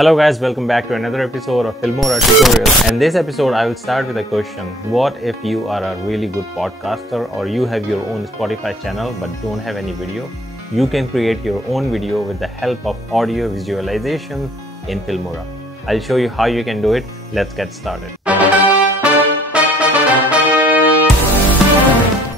Hello guys, welcome back to another episode of Filmora Tutorials. And this episode I will start with a question. What if you are a really good podcaster or you have your own Spotify channel but don't have any video? You can create your own video with the help of audio visualization in Filmora. I'll show you how you can do it. Let's get started.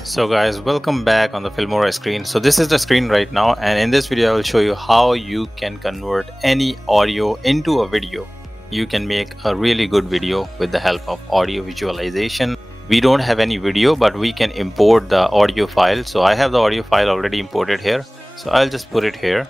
So guys, welcome back on the Filmora screen. So this is the screen right now and in this video I will show you how you can convert any audio into a video. You can make a really good video with the help of audio visualization. We don't have any video but we can import the audio file. So I have the audio file already imported here. So I'll just put it here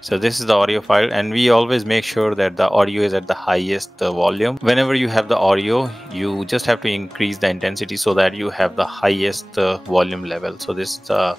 so this is the audio file and we always make sure that the audio is at the highest uh, volume. Whenever you have the audio you just have to increase the intensity so that you have the highest uh, volume level. So this is the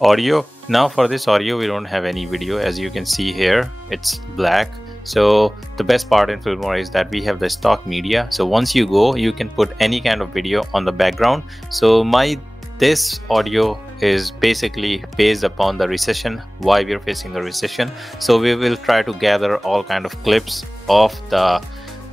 audio. Now for this audio we don't have any video. As you can see here it's black. So the best part in Filmora is that we have the stock media. So once you go you can put any kind of video on the background. So my this audio is basically based upon the recession why we're facing the recession. So we will try to gather all kind of clips of the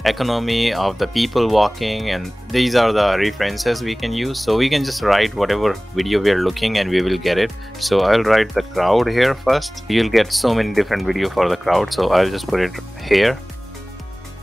economy of the people walking and these are the references we can use. So we can just write whatever video we are looking and we will get it. So i'll write the crowd here first. You'll get so many different video for the crowd. So i'll just put it here.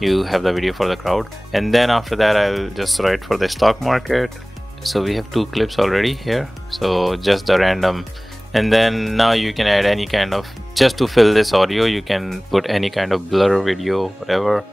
You have the video for the crowd. And then after that i'll just write for the stock market so we have two clips already here. So just the random. And then now you can add any kind of just to fill this audio you can put any kind of blur video whatever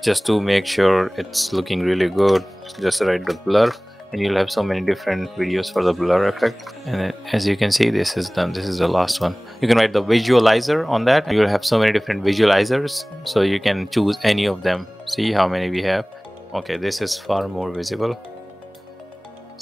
just to make sure it's looking really good. Just write the blur and you'll have so many different videos for the blur effect. And as you can see this is done. This is the last one. You can write the visualizer on that. You'll have so many different visualizers so you can choose any of them. See how many we have? Okay this is far more visible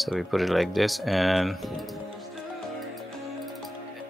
so we put it like this and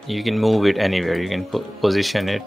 you can move it anywhere. You can position it.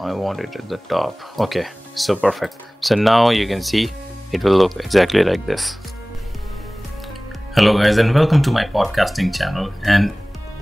I want it at the top. Okay so perfect. So now you can see it will look exactly like this. Hello guys and welcome to my podcasting channel. And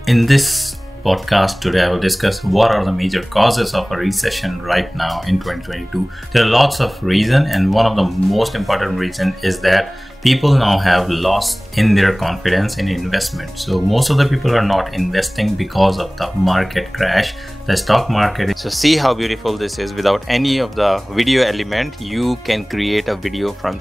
in this podcast today I will discuss what are the major causes of a recession right now in 2022 there are lots of reason and one of the most important reason is that people now have lost in their confidence in investment. So most of the people are not investing because of the market crash the stock market so see how beautiful this is. Without any of the video element you can create a video from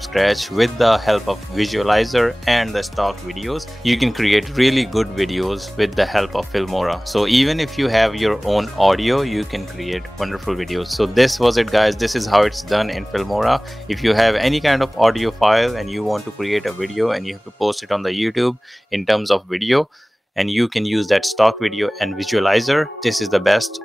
scratch with the help of visualizer and the stock videos. You can create really good videos with the help of filmora. So even if you have your own audio you can create wonderful videos. So this was it guys. This is how it's done in filmora. If you have any kind of audio file and you want to create a video and you have to post it on the YouTube in terms of video and you can use that stock video and visualizer. This is the best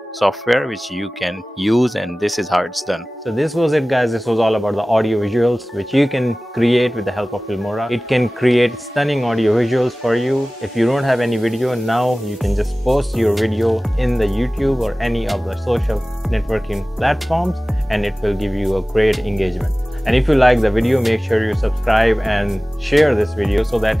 software which you can use and this is how it's done. So this was it guys. This was all about the audio visuals which you can create with the help of filmora. It can create stunning audio visuals for you. If you don't have any video now you can just post your video in the youtube or any of the social networking platforms and it will give you a great engagement and if you like the video, make sure you subscribe and share this video so that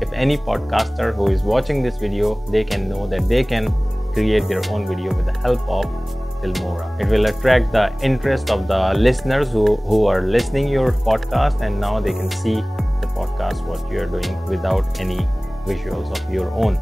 if any podcaster who is watching this video, they can know that they can create their own video with the help of Filmora. It will attract the interest of the listeners who, who are listening your podcast and now they can see the podcast, what you're doing without any visuals of your own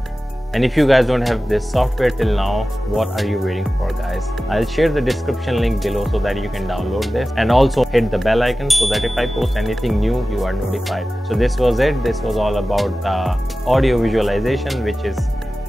and if you guys don't have this software till now what are you waiting for guys? I'll share the description link below so that you can download this. And also hit the bell icon so that if i post anything new you are notified. So this was it. This was all about the audio visualization which is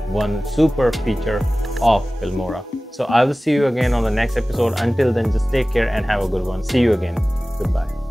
one super feature of filmora. So i will see you again on the next episode. Until then just take care and have a good one. See you again. Goodbye